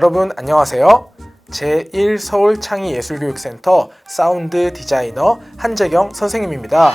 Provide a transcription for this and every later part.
여러분 안녕하세요. 제1 서울 창의 예술교육센터 사운드 디자이너 한재경 선생님입니다.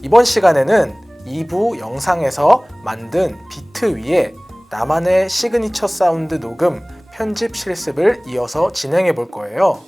이번 시간에는 2부 영상에서 만든 비트 위에 나만의 시그니처 사운드 녹음 편집 실습을 이어서 진행해 볼 거예요.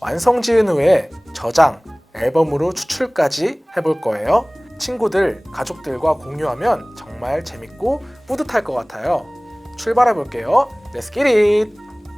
완성 지은 후에 저장, 앨범으로 추출까지 해볼 거예요. 친구들, 가족들과 공유하면 정말 재밌고 뿌듯할 것 같아요. 출발해 볼게요. Let's get it!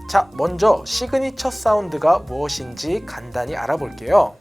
자, 먼저 시그니처 사운드가 무엇인지 간단히 알아볼게요.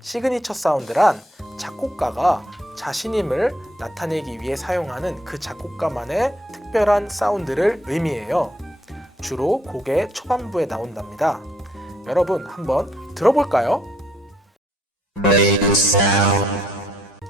시그니처 사운드란 작곡가가 자신임을 나타내기 위해 사용하는 그 작곡가만의 특별한 사운드를 의미해요. 주로 곡의 초반부에 나온답니다. 여러분 한번 들어볼까요?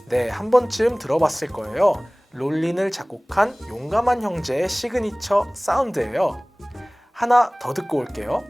네, 한 번쯤 들어봤을 거예요. 롤린을 작곡한 용감한 형제의 시그니처 사운드예요. 하나 더 듣고 올게요.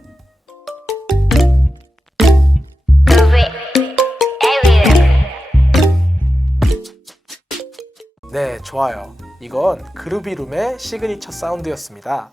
네, 좋아요. 이건 그루비룸의 시그니처 사운드였습니다.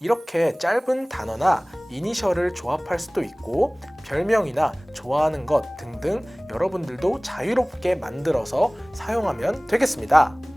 이렇게 짧은 단어나 이니셜을 조합할 수도 있고 별명이나 좋아하는 것 등등 여러분들도 자유롭게 만들어서 사용하면 되겠습니다.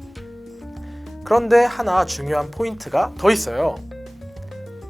그런데 하나 중요한 포인트가 더 있어요.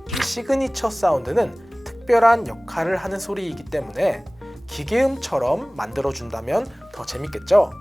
이 시그니처 사운드는 특별한 역할을 하는 소리이기 때문에 기계음처럼 만들어준다면 더 재밌겠죠?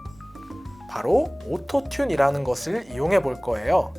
바로 오토튠이라는 것을 이용해 볼 거예요.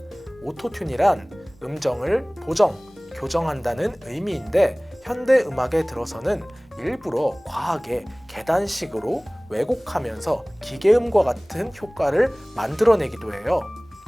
오토튠이란 음정을 보정, 교정한다는 의미인데 현대 음악에 들어서는 일부러 과하게 계단식으로 왜곡하면서 기계음과 같은 효과를 만들어내기도 해요.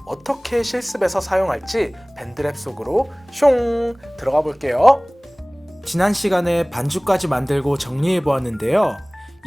어떻게 실습에서 사용할지 밴드랩 속으로 슝 들어가 볼게요. 지난 시간에 반주까지 만들고 정리해 보았는데요.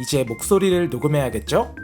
이제 목소리를 녹음해야겠죠?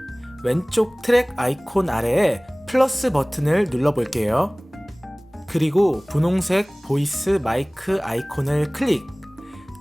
왼쪽 트랙 아이콘 아래에 플러스 버튼을 눌러 볼게요. 그리고 분홍색 보이스 마이크 아이콘을 클릭.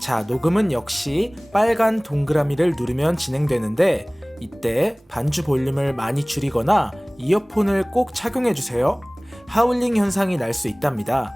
자, 녹음은 역시 빨간 동그라미를 누르면 진행되는데 이때 반주 볼륨을 많이 줄이거나 이어폰을 꼭 착용해 주세요. 하울링 현상이 날 수 있답니다.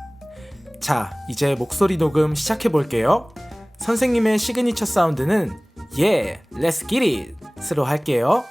자, 이제 목소리 녹음 시작해 볼게요. 선생님의 시그니처 사운드는 예, let's get it으로 할게요.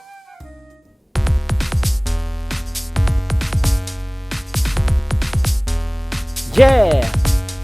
예,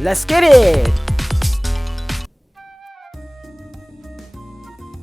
let's get it.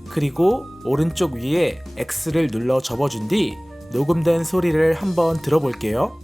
그리고 오른쪽 위에 X를 눌러 접어준 뒤 녹음된 소리를 한번 들어볼게요.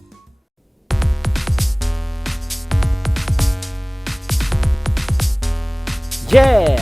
예,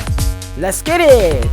let's get it.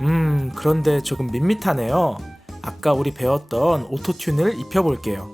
음, 그런데 조금 밋밋하네요. 아까 우리 배웠던 오토튠을 입혀볼게요.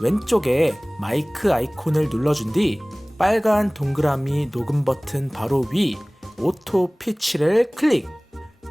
왼쪽에 마이크 아이콘을 눌러준 뒤 빨간 동그라미 녹음 버튼 바로 위 오토 피치를 클릭.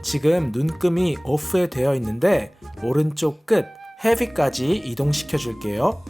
지금 눈금이 오프에 되어 있는데 오른쪽 끝 헤비까지 이동시켜 줄게요.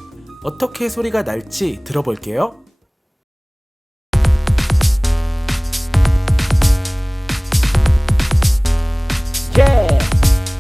어떻게 소리가 날지 들어볼게요. 예!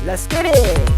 Let's get it!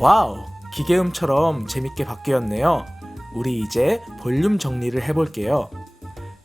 와우! 기계음처럼 재밌게 바뀌었네요. 우리 이제 볼륨 정리를 해볼게요.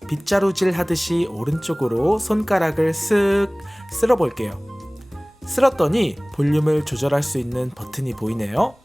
빗자루질 하듯이 오른쪽으로 손가락을 쓱 쓸어 볼게요. 쓸었더니 볼륨을 조절할 수 있는 버튼이 보이네요.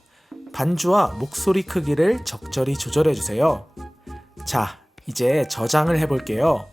반주와 목소리 크기를 적절히 조절해 주세요. 자, 이제 저장을 해볼게요.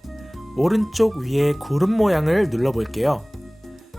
오른쪽 위에 구름 모양을 눌러볼게요.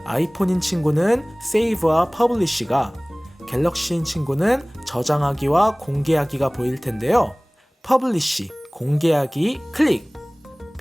아이폰인 친구는 세이브와 퍼블리쉬가, 갤럭시인 친구는 저장하기와 공개하기가 보일 텐데요. 퍼블리쉬, 공개하기 클릭.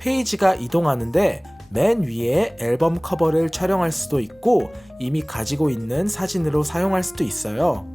페이지가 이동하는데 맨 위에 앨범 커버를 촬영할 수도 있고 이미 가지고 있는 사진으로 사용할 수도 있어요.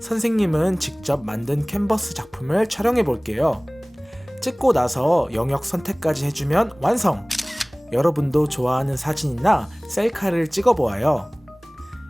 선생님은 직접 만든 캔버스 작품을 촬영해 볼게요. 찍고 나서 영역 선택까지 해주면 완성! 여러분도 좋아하는 사진이나 셀카를 찍어 보아요.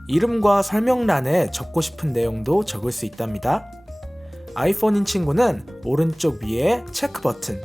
이름과 설명란에 적고 싶은 내용도 적을 수 있답니다. 아이폰인 친구는 오른쪽 위에 체크 버튼,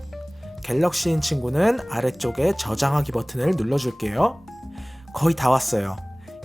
갤럭시인 친구는 아래쪽에 저장하기 버튼을 눌러줄게요. 거의 다 왔어요.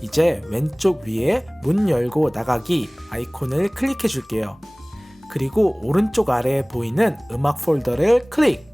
이제 왼쪽 위에 문 열고 나가기 아이콘을 클릭해 줄게요. 그리고 오른쪽 아래에 보이는 음악 폴더를 클릭.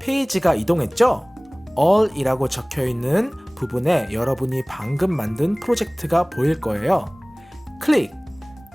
페이지가 이동했죠? all이라고 적혀 있는 부분에 여러분이 방금 만든 프로젝트가 보일 거예요. 클릭.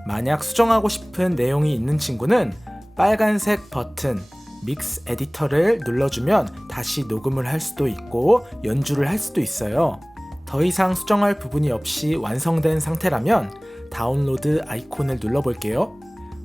만약 수정하고 싶은 내용이 있는 친구는 빨간색 버튼 믹스 에디터를 눌러주면 다시 녹음을 할 수도 있고 연주를 할 수도 있어요. 더 이상 수정할 부분이 없이 완성된 상태라면 다운로드 아이콘을 눌러볼게요.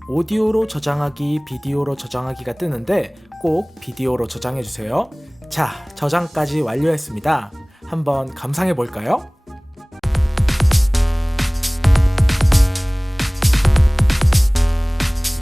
오디오로 저장하기, 비디오로 저장하기가 뜨는데 꼭 비디오로 저장해주세요. 자, 저장까지 완료했습니다. 한번 감상해 볼까요?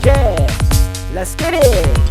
Yeah, let's get it.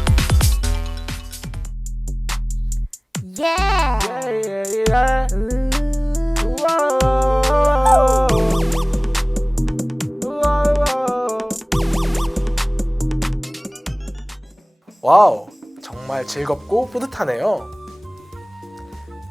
와우, 정말 즐겁고 뿌듯하네요.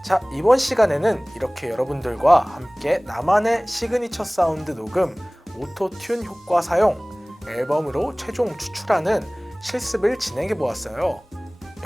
자, 이번 시간에는 이렇게 여러분들과 함께 나만의 시그니처 사운드 녹음, 오토튠 효과 사용, 앨범으로 최종 추출하는 실습을 진행해 보았어요.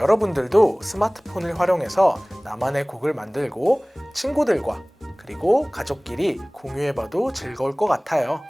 여러분들도 스마트폰을 활용해서 나만의 곡을 만들고 친구들과 그리고 가족끼리 공유해봐도 즐거울 것 같아요.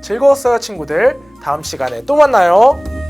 즐거웠어요, 친구들. 다음 시간에 또 만나요.